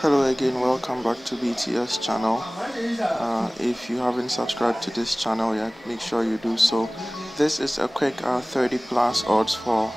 hello again welcome back to bts channel. Uh, if you haven't subscribed to this channel yet make sure you do so. This is a quick uh, 30 plus odds for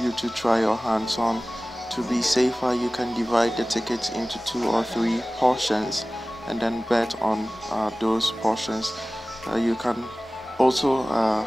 you to try your hands on. To be safer you can divide the tickets into two or three portions and then bet on uh, those portions. Uh, you can also uh,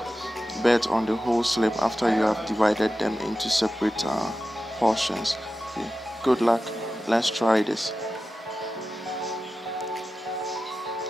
bet on the whole slip after you have divided them into separate uh, portions. Okay. good luck let's try this.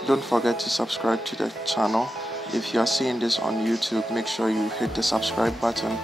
Don't forget to subscribe to the channel. If you are seeing this on youtube make sure you hit the subscribe button.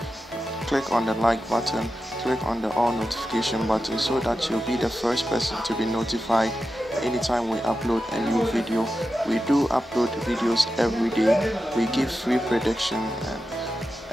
Click on the like button. Click on the all notification button so that you'll be the first person to be notified anytime we upload a new video. We do upload videos every day. We give free prediction and,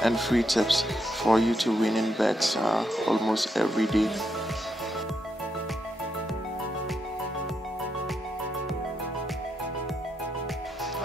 and free tips for you to win in bets uh, almost every day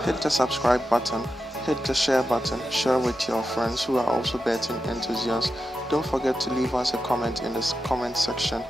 hit the subscribe button. Hit the share button. Share with your friends who are also betting enthusiasts. Don't forget to leave us a comment in the comment section.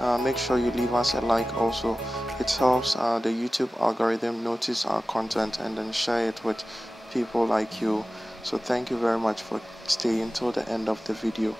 Uh, make sure you leave us a like also. It helps uh, the youtube algorithm notice our content and then share it with people like you. So thank you very much for staying till the end of the video.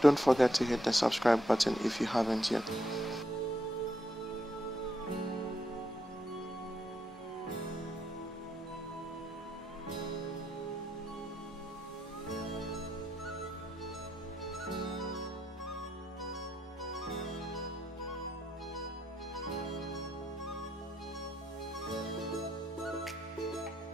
Don't forget to hit the subscribe button if you haven't yet